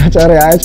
حتى راه عايش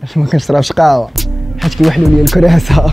باش ما كنشربش قهوة؟ حيت كيوحلوا لي الكراسة.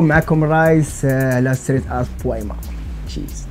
معكم رايس آه، على ستريت اس بويما تشيز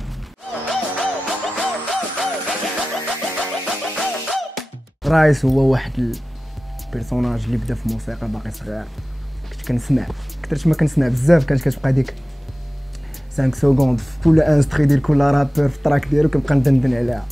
رايس هو واحد ال personnage اللي بدا في الموسيقى باقي صغير كنت كنسمع كثرت ما كنسمع بزاف كانت كتبقى ديك 5 secondes في كل instru ديال كل rappeur في ال track ديالو كنبقى ندندن عليها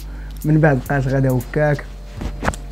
من بعد بقات غادا هكاك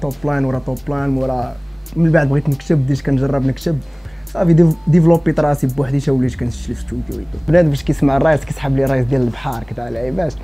top line ورا top line ورا من بعد بغيت نكتب بديت كنجرب نكتب صافي ديف- ديفلوبيت راسي بوحدي تا وليت كنسجل في ستوديو بنادم باش كيسمع الرايس كيسحب لي رايس ديال البحر كذا لعيبات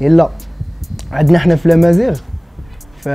يلا عندنا حنا في لامازيغ ف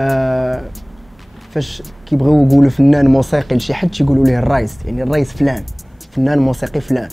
فاش كيبغيو يقولوا فنان موسيقي لشي حد تيقولوا ليه الرايس يعني الرايس فلان فنان موسيقي فلان.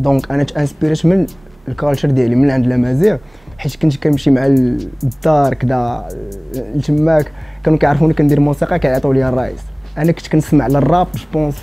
donc أنا تانسبيريت من ال culture ديالي من عند لامازيغ حيت كنت كنمشي مع الدار كدا لتماك كانوا كيعرفوني كندير موسيقى كيعطيو لي الرايس أنا كنت كنسمع للراب je pense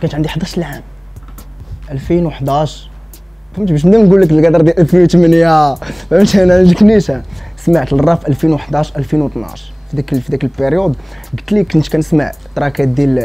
كانت عندي 11 عام 2011 فهمت باش نقول لك القدر ديال 2008 فهمت أنا ما جاكنيش سمعت الراب 2011 2012 في ديك في ديك ال période قلت لك كنت كنسمع تراكات ديال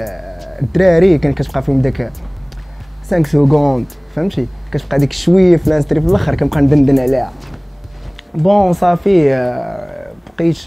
الدراري كان كتبقى فيهم داك 5 secondes فهمتي؟ كتبقى ديك شوية في ال instru في الأخر كنبقى ندندن عليها. bon صافي آه، بقيت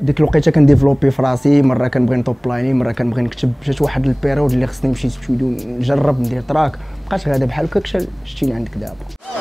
ديك الوقيتة كنديفلوبي في راسي مرة كنبغي نطوب لايني مرة كنبغي نكتب جات واحد ال période اللي خصني نمشي نجرب ندير track. بقات غادا بحال هكاك شتيني عندك دابا.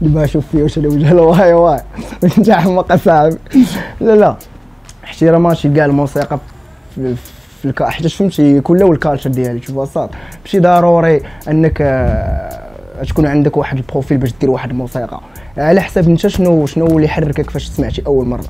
دابا شوف فيه واش أنا وجه واي واي. واش انت حماق اصاحبي لا لا. احترام ماشي كاع الموسيقى في الكا حيت فهمتي كل والكالتشر ديالي. شوف بساط ماشي ضروري أنك آه، تكون عندك واحد البروفيل باش دير واحد الموسيقى. على حسب أنت شنو شنو اللي حركك فاش سمعتي أول مرة.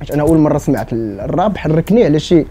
حيت أنا أول مرة سمعت الراب حركني على شي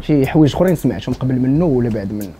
شي حوايج أخرين سمعتهم قبل منه ولا بعد منه.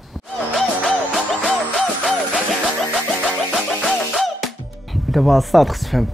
دابا الصاط خص تفهم.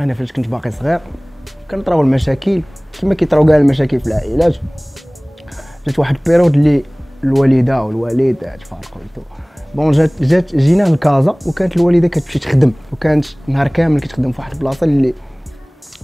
أنا فاش كنت باقي صغير كنطراو المشاكل كما كيطراو كاع المشاكل في العائلات. جات واحد ال période اللي الوالدة والوالد تفارقوا bon جات جات جينا لكازا وكانت الوالدة كتمشي تخدم وكانت نهار كامل كتخدم في واحد البلاصة اللي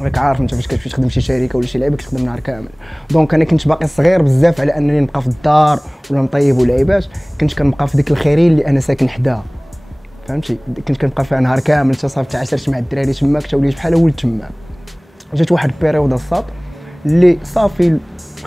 راك عارف أنت فاش كتمشي تخدم شي شركة ولا شي لعيبه كتخدم نهار كامل. donc أنا كنت باقي صغير بزاف على أنني نبقى في الدار ولا نطيب ولعيبات. كنت كنبقى في ديك الخيريه اللي أنا ساكن حداها. فهمتي؟ كنت كنبقى فيها نهار كامل حتى صافي تعاشرت مع الدراري تماك تا وليت بحال ولد تماك جات واحد ال période الصاط اللي صافي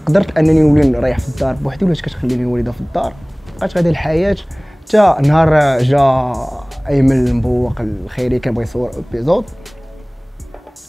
قدرت أنني نولي نريح في الدار بوحدي ولات كتخليني الوالده في الدار. بقات غادي الحياة حتى نهار جا ايمن المبوق الخيري كان بغى يصور épisode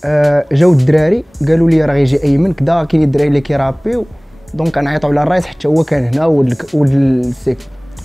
آه، جاو الدراري قالوا لي راه غيجي ايمن كدا كاين الدراري اللي كيرابيو. donc كنعيطوا على الرايس حتى هو كان هنا ولد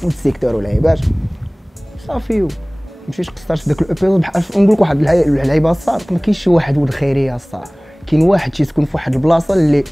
ال secteur والعيبات صافي. مشيت قصرت في داك ال épisode بحال نقول لك واحد العي- اللعيبه الصاط ما كاينش شي واحد ولد خيريه الصاط كاين واحد تيسكن في واحد البلاصة اللي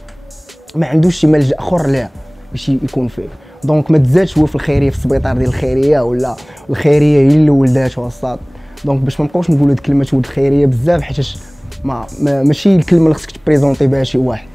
ما عندوش شي ملجأ آخر ليها باش يكون فيه. donc ما تزادش هو في الخيرية في السبيطار ديال الخيرية ولا الخيرية هي اللي ولداتو الصاط donc باش ما نبقاوش نقولوا هاد كلمه ولد الخيريه بزاف حيتاش ما, ما ماشي الكلمة اللي خصك تبريزونتي بها شي واحد.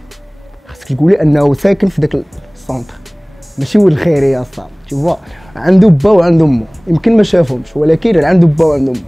خصك تقولي أنه ساكن في داك ال centre. ماشي ولد الخيريه الصاط تشوفوا عنده با وعنده امو يمكن ما شافهمش ولكن عنده با وعنده امو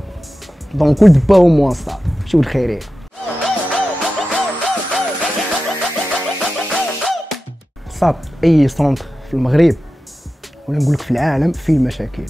donc ولد با وامو الصاط ماشي ولد الخيريه صاط أي centre في المغرب ولا نقول لك في العالم فيه المشاكل.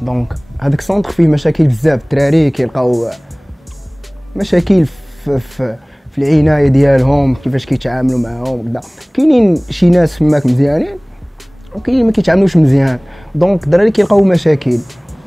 donc هذاك ال centre فيه مشاكل بزاف. الدراري كيلقاو مشاكل في, في, في العناية ديالهم كيفاش كيتعاملوا معاهم كدا كاينين شي ناس فماك مزيانين وكاينين ما كيتعاملوش مزيان. donc الدراري كيلقاو مشاكل.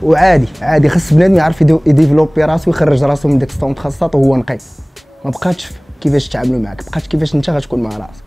وعادي عادي. خاص بنادم يعرف يديفلوبي راسو ويخرج راسو من داك ال centre خاصة وهو نقي. ما بقاتش كيفاش يتعاملوا معاك بقات كيفاش انت غتكون مع راسك.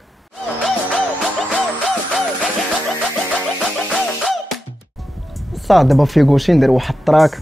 صح دابا في غوشين دار واحد التراك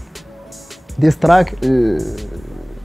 ديس تراك ال-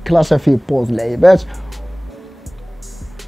كلاشا فيه بوز لعيبات.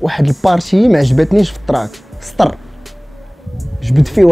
واحد البارتي ما عجبتنيش في التراك. سطر. جبد فيه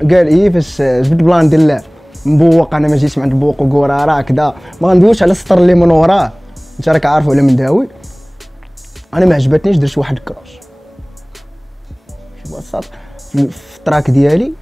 قال إيه فاش جبد بلان ديال مبوق أنا ما جيتش مع مبوق وكورا راه كدا. ما غندويش على السطر اللي من وراه. أنت راك عارف ولا من داوي؟ أنا ما عجبتنيش درت واحد الكروش الصاد في التراك ديالي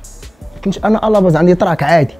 كنت أنا على باز عندي تراك عادي.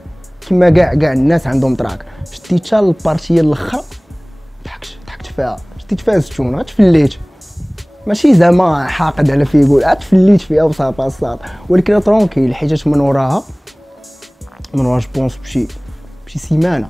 كما كاع كاع الناس عندهم تراك. شديتها البارتيه الأخرى ضحكت ضحكت فيها. شديت فيها ستون غير تفليت ماشي زعما حاقد على فيقول عاد فليت فيها وصافي الصاد ولكن ترونكيل حيت من وراها من ورا je pense بشي بشي سيمانة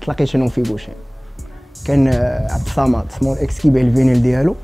تلاقيت أنا وفيغوشين كان آه، عبد الصمد Small X كيبيع ال vinyle ديالو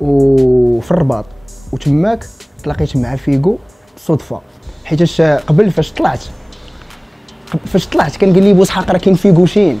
وفي الرباط. وتماك تلاقيت مع فيغو صدفة. حيتاش قبل فاش طلعت فاش طلعت كان قال لي بوسحاق راه كاين فيغوشين.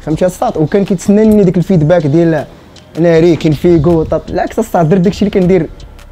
فهمتي الصاط وكان كيتسناني ديك ال feedback ديال ناري كاين فيغو طاط بالعكس الصاط درت داكشي اللي كندير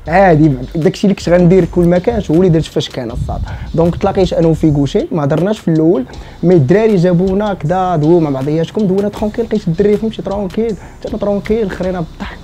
عادي. داكشي اللي كنت غندير كل ما كانش هو اللي درت فاش كان الصاط donc تلاقيت أنا وفيغوشين ما هضرناش في الأول. mais الدراري جابونا كدا دوو مع بعضياتكم دوينا tranquille لقيت الدري فهمتي tranquille. حتى tranquille خرينا بالضحك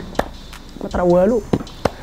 ما طرا والو.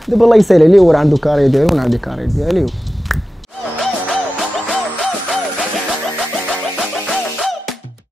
دابا الله يسهل عليه وراه عنده carrière ديالو وأنا عندي carrière ديالي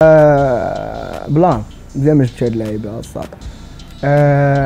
آه plan مزيان ما جبت هاد اللعيبة الصاط. آه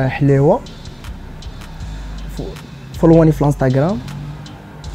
حليوة فو- فولواني في الانستغرام.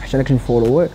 حيت أنا كنفولويه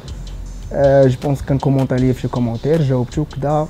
آه je pense كان commenté ليا في commentaire جاوبتو كدا.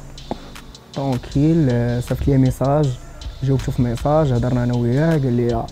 tranquille آه صيفط ليا message جاوبتو في message هضرنا أنا وياه. قال لي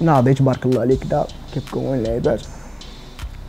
ناضي تبارك الله عليك كدا كيف كون اللعيبات؟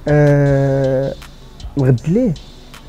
آه الغد ليه.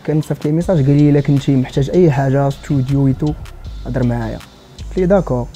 كان صيفط لي message قال لي إلا كنتي محتاج أي حاجة ستوديو ويتو هضر معايا. قلت لي d'accord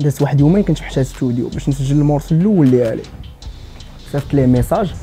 دازت واحد يومين كنت محتاج ستوديو باش نسجل ال morceau الأول ديالي. صيفط ليه message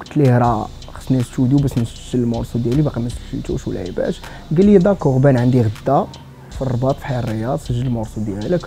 قلت ليه راه خصني ستوديو باش نسجل ال morceau ديالي باقي ما سجلتوش ولا عيباش. قال لي d'accord بان عندي غدا في الرباط في حي الرياض سجل ال morceau ديالك.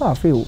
صافي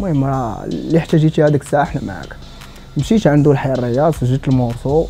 المهم راه اللي احتاجيتي هذيك الساعة حنا معاك. مشيت عنده لحي الرياض سجلت ال morceau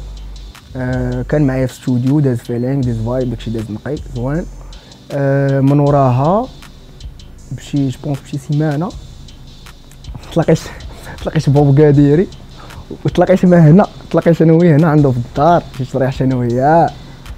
آه كان معايا في ستوديو داز feeling داز vibe داكشي داز نقي زوين. آه من وراها بشي je pense بشي سيمانة. تلاقيت تلاقيت بوب قاديري وتلاقيت ما هنا تلاقيت أنا وياه هنا؟ عنده في الدار. شي شريحه أنا وياه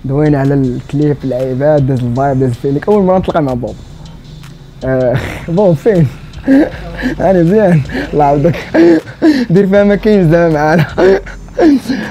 دوينا على الكليب العيبات داز ال vibe داز feeling أول مرة نتلاقى مع بوب. آه بوب فين؟ أنا مزيان الله يعاودك. دير فيها ما كاينش زعما معانا.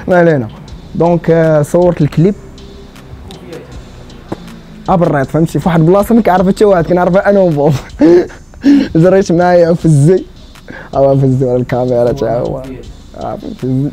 ما علينا. دونك آه، صورت الكليب. ابريت فهمتي؟ في واحد البلاصه ما كيعرف حتى واحد كنعرفها أنا وبوب. جريت معايا في الزي. أو في الزي ولا الكاميرا تا هو. آه،؟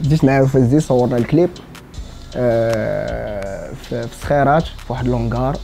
جيت معايا في الزي صورنا الكليب. آه، في في الصخيرات في واحد لونغار.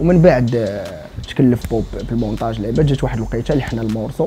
ومن بعد آه، تكلف بوب بالمونتاج اللعبه جات واحد الوقيتة لحنا المورسو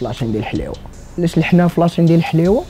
فلاشين ديال الحلاوه علاش لحنا فلاشين ديال الحلاوه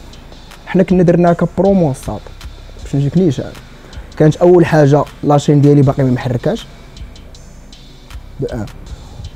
حنا كنا درناها كبرومو الساط باش نجيك نيشان كانت أول حاجة لاشين ديالي باقي ما محركاش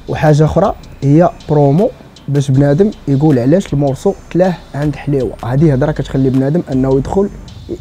وحاجة أخرى هي برومو باش بنادم يقول علاش المورسو تلاه عند حلاوه هذه هضره كتخلي بنادم أنه يدخل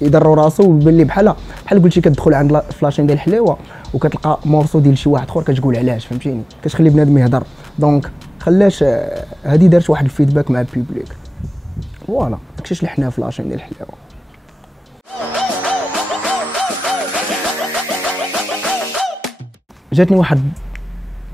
يضرو راسو ويبان لي بحال بحال قلتي كتدخل عند لا- فلاشين ديال الحلاوه وكتلقى morceau ديال شي واحد آخر كتقول علاش فهمتيني؟ كتخلي بنادم يهضر donc خلاش آه، هذه دارت واحد ال feedback مع ال public. voilà داكشي اللي حنا ف la chaîne ديال الحلاوه جاتني واحد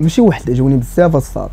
ماشي وحده جاوني بزاف الصاط.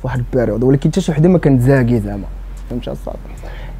في واحد ال période ولكن حتى شي وحدة ما كانت زاكي زعما. فهمتي الصاط؟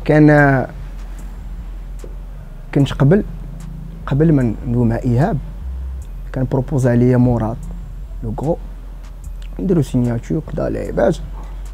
كان كنت قبل قبل ما ندوي مع إيهاب كان بروبوز عليا مراد لو كرو نديرو سيناتور كدا لعيبات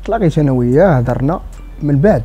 تلاقيت أنا وياه هضرنا من بعد.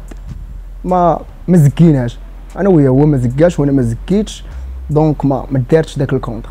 ما ما زكيناش. أنا وياه هو ما زكاش وأنا ما زكيتش. دونك ما ما دارتش داك الكونتر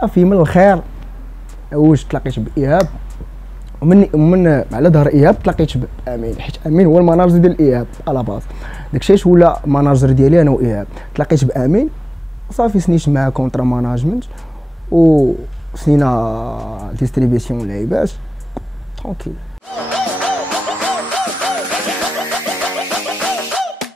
صافي من الخير. واش تلاقيت بايهاب ومن ومن على ظهر إيهاب تلاقيت بامين حيت أمين هو المناجر ديال إيهاب على باس داكشي اش ولا manager ديالي أنا وإيهاب. تلاقيت بامين صافي سنيت معاه contrat management و سنينا distribution لعيبات tranquille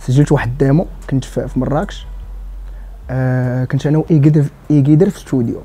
سجلت واحد ال démo كنت في مراكش آه كنت أنا وايقدر إيقدر في ستوديو.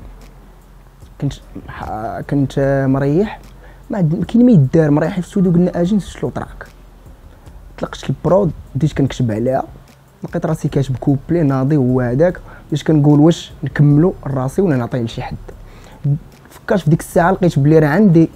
كنت كنت مريح. ما كاين ما يدار مريح في الاستوديو قلنا أجي نسجلو track طلقت ال prod بديت كنكتب عليها. لقيت راسي كاتب كوبلي ناضي هو هذاك. بديت كنقول واش نكملو راسي ولا نعطيه لشي حد. فكرت في ديك الساعة لقيت بلي راه عندي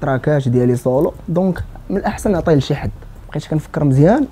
track ات ديالي solo. donc من الأحسن نعطيه لشي حد. بقيت كنفكر مزيان.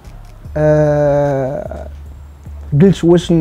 آه قلت واش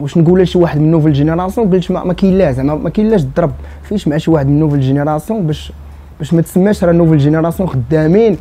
واش نقول لشي واحد من nouvelle génération قلت ما, كاين لا زعما ما كاين لاش تضرب فيش مع شي واحد من نوفل جينيراسيون باش باش ما تسماش راه نوفل جينيراسيون خدامين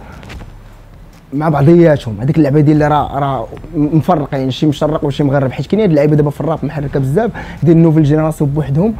مع بعضياتهم. هذيك اللعبة ديال راه راه مفرقين. شي مشرق وشي مغرب. حيت كاين هاد اللعيبة دابا في الراب محركة بزاف ديال نوفل جينيراسيون بوحدهم.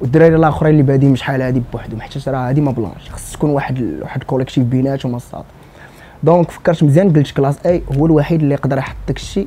والدراري الآخرين اللي بادين شحال هادي بوحدهم. حيت راه هادي ما بلانش. خص تكون واحد واحد كوليكتيف بيناتهم الصاد دونك فكرت مزيان قلت كلاس اي هو الوحيد اللي يقدر يحط داك الشيء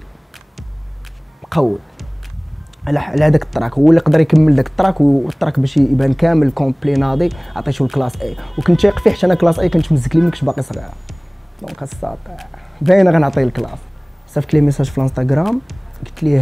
مقود على على هذاك التراك. هو اللي يقدر يكمل داك ال track وال track باش يبان كامل complet ناضي عطيتو ل Klass-A وكنت تايق فيه حتى أنا Klass-A كنت مزك لي ملي كنت باقي صغير. donc الصاط باينة غنعطيه ل Klass صيفط لي message في الانستغرام قلت ليه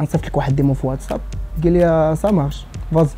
غنصيفط لك واحد démo في واتساب. قال لي ça marche vas-y.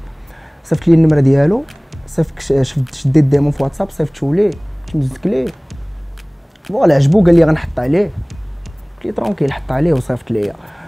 صيفط لي النمرة ديالو. صيفط شفت شديت démo في واتساب صيفطتو ليه. تمزك ليه. voilà عجبو قال لي غنحط عليه. قلت لي tranquille حط عليه وصيفط ليا. آه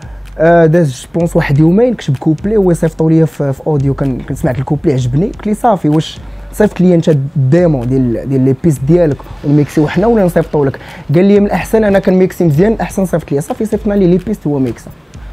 داز je pense واحد يومين كتب كوبلي هو صيفطو ليا في, audio كنت سمعت الكوبلي عجبني. قلت لي صافي واش صيفط لي انت ال démo ديال ديال les pistes ديالك ونميكسيو حنا ولا نصيفطو لك؟ قال لي من الأحسن أنا كنميكسي مزيان أحسن صيفط لي صافي صيفطنا لي les pistes هو ميكسا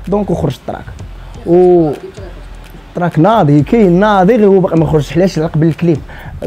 donc وخرج ال track. و track ناضي كاين ناضي غير هو باقي ما خرجش. علاش؟ قبل الكليب.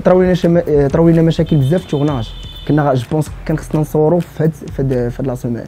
طراو لنا طراو لنا مشاكل بزاف في ال tournage كنا je pense كان خصنا نصورو في هاد في هاد la semaine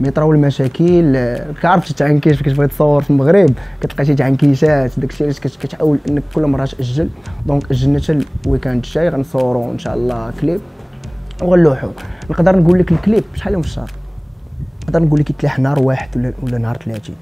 mais طراو المشاكل كعرفت تعنكيش فاش بغيت تصور في المغرب كتلقى شي تعنكيشات داكشي علاش كتحاول إنك كل مرة تأجل. donc أجلنا حتى ال weekend الجاي غنصورو إن شاء الله كليب. وغنلوحو. نقدر نقول لك الكليب شحال يوم في الشهر؟ نقدر نقول لك يتلاح نهار واحد ولا ولا نهار 30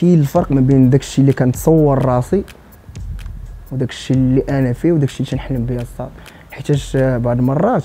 كاين الفرق ما بين داكشي اللي كنتصور راسي وداكشي اللي أنا فيه وداكشي اللي تنحلم به الساط. حيتاش بعض المرات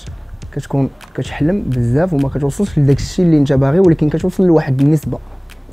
كتكون كتحلم بزاف وما كتوصلش لداكشي اللي انت باغي ولكن كتوصل لواحد النسبة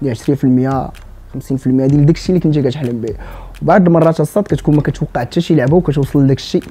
ديال 20% 50% ديال داكشي اللي كنتي كتحلم به. وبعض المرات الساط كتكون ما كتوقع حتى شي لعبة وكتوصل لداكشي 100%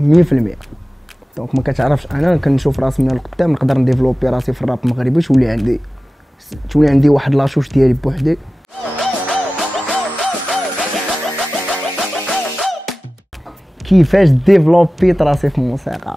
donc ما كتعرفش. أنا كنشوف راسي من القدام نقدر نديفلوبي راسي في الراب المغربي تولي عندي تولي عندي واحد la touche ديالي بوحدي. كيفاش ديفلوبيت راسي في الموسيقى.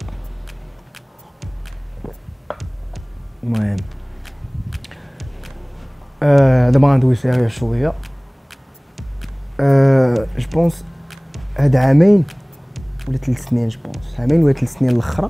المهم. آه دابا غندوي sérieux شوية. آه je pense هاد عامين ولا ثلاث سنين je pense عامين ولا ثلاث سنين الأخرى.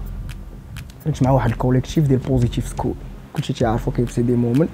كنت مع واحد ال collectif ديال Positive School كلشي تيعرفو كيف سيدي مومن.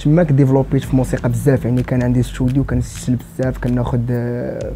تماك ديفلوبيت في موسيقى بزاف. يعني كان عندي ستوديو كنسجل بزاف كناخد آه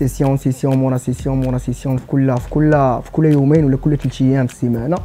session session مورا session مورا session في كل في كل في كل يومين ولا كل ثلاث أيام في السيمانة.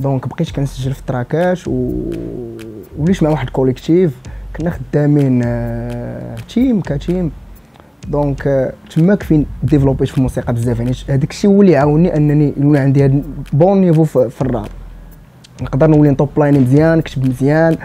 donc بقيت كنسجل في التراكات و وليت مع واحد collectif كنا خدامين team ك team donc تماك فين ديفلوبيت في الموسيقى بزاف. يعني هذاك الشيء هو اللي عاوني أنني يولي عندي هاد bon niveau في الراب. نقدر نولي ن top line مزيان نكتب مزيان.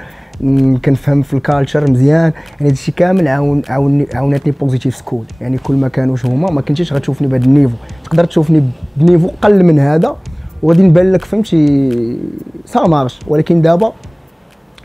كنفهم في ال culture مزيان. يعني هادشي كامل عاون عاوني عاونتني Positive School يعني كل ما كانوا هما ما كنتيش غتشوفني بهذا ال niveau تقدر تشوفني ب niveau قل من هذا وغادي نبان لك فهمتي؟ ça marche ولكن دابا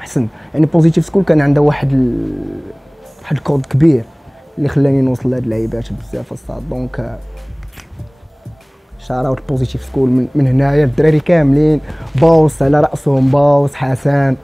أحسن. يعني Positive School كان عندها واحد ال... واحد الكود كبير اللي خلاني نوصل لهاد اللعيبات بزاف الساط. donc شاراوت بوزيتيف سكول من, من هنايا. الدراري كاملين. باوس على رأسهم باوس حسن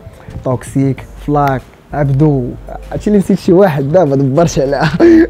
توكسيك فلاك عبدو. هادشي اللي نسيت شي واحد دابا دبرش على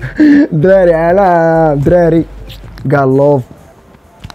دراري على دراري. قال لوف.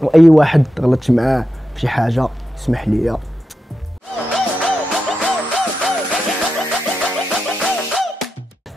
وأي واحد غلطت معاه في شي حاجة اسمح لي.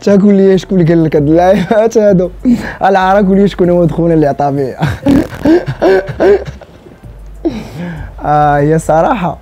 تاكل لي شكون اللي قال لك هاد اللايفات هادو؟ العرا قول لي شكون هو دخونا اللي عطا فيا آه هي صراحة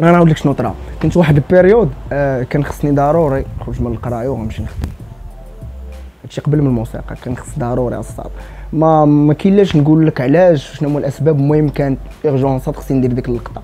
أنا نقول لك شنو طرا. كنت واحد ال période آه كان خصني ضروري نخرج من القراية ونمشي نخدم. هادشي قبل من الموسيقى كان خص ضروري الساط ما ما كاينلاش نقول لك علاش شنو هما الأسباب المهم كانت إيرجونسات خصني ندير ديك اللقطة.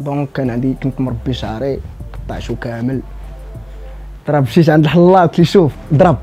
donc كان عندي كنت مربي شعري قطعتو كامل. ضرب مشيت عند الحلاق قلت لي شوف ضرب.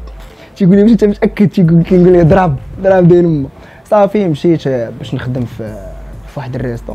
تيقول لي انت متأكد؟ تيقول كيقول لي ضرب ضرب داير ما صافي مشيت باش نخدم في في واحد ال resto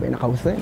بين قوسين.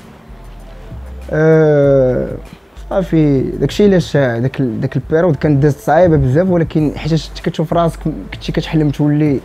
صافي. داكشي علاش داك داك ال période كانت دازت صعيبه بزاف ولكن حيت كنت كتشوف راسك كنتي كتحلم تولي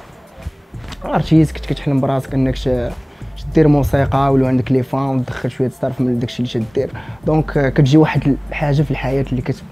artiste كنت كتحلم براسك انك دير موسيقى ولو عندك les fans وتدخل شوية ستارف من داكشي اللي تدير. donc آه، كتجي واحد الحاجة في الحياة اللي كت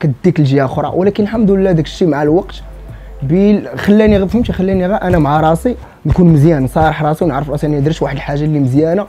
كديك لجهة أخرى. ولكن الحمد لله داكشي مع الوقت بيل خلاني غير فهمتي خلاني غير أنا مع راسي نكون مزيان نصارح راسي ونعرف راسي اني درت واحد الحاجة اللي مزيانة.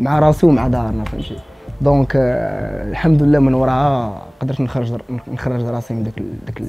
مع راسي ومع دارنا فهمتي؟ donc آه، الحمد لله من وراها قدرت نخرج نخرج راسي من داك داك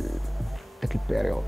داك ال période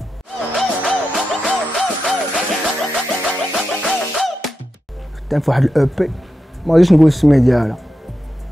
خدام في واحد ال EP ما غاديش نقول السمية ديالها.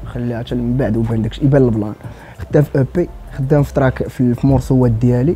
خليها حتى من بعد وبان داكشي يبان البلان. خدام في EP خدام في track في المرسوات ديالي.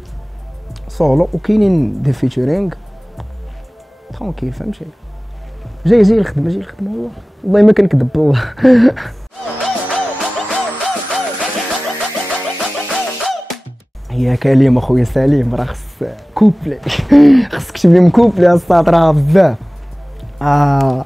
سولو وكاينين des featuring tranquille فهمتي؟ جاي جاي الخدمة جاي الخدمة والله والله ما كنكذب والله. هي كلمه خويا سليم راه خص كوبلي. خص تكتب لي كوبلي الساط راه بزاف. آه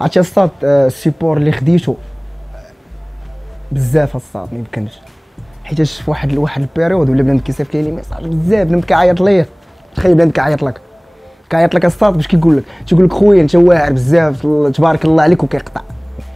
عرفتي الساط آه، ال support اللي خديتو؟ بزاف الساط ما يمكنش. في واحد واحد ال période ولا بنادم كيصيفط لي message بزاف بنادم كيعيط ليا تخيل بنادم كيعيط لك. كيعيط لك الساط باش كيقول لك تيقول لك خويا انت واعر بزاف تبارك الله عليك وكيقطع.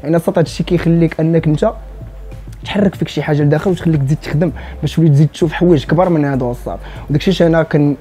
يعني الساط هادشي كيخليك انك انت تحرك فيك شي حاجة لداخل وتخليك تزيد تخدم باش تولي تزيد تشوف حوايج كبر من هادو الساط وداكشي علاش أنا كن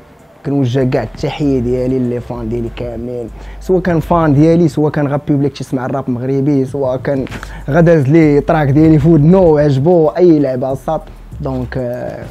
كنوجه كاع التحية ديالي les fans ديالي كاملين. سواء كان fan ديالي سواء كان غا public تيسمع الراب مغربي سواء كان غداز لي track ديالي في ودنو عجبو أي لعبة الساط donc آه،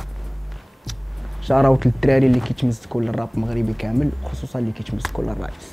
shoutout للدراري اللي كيتمسكوا للراب المغربي كامل خصوصا اللي كيتمسكوا للرئيس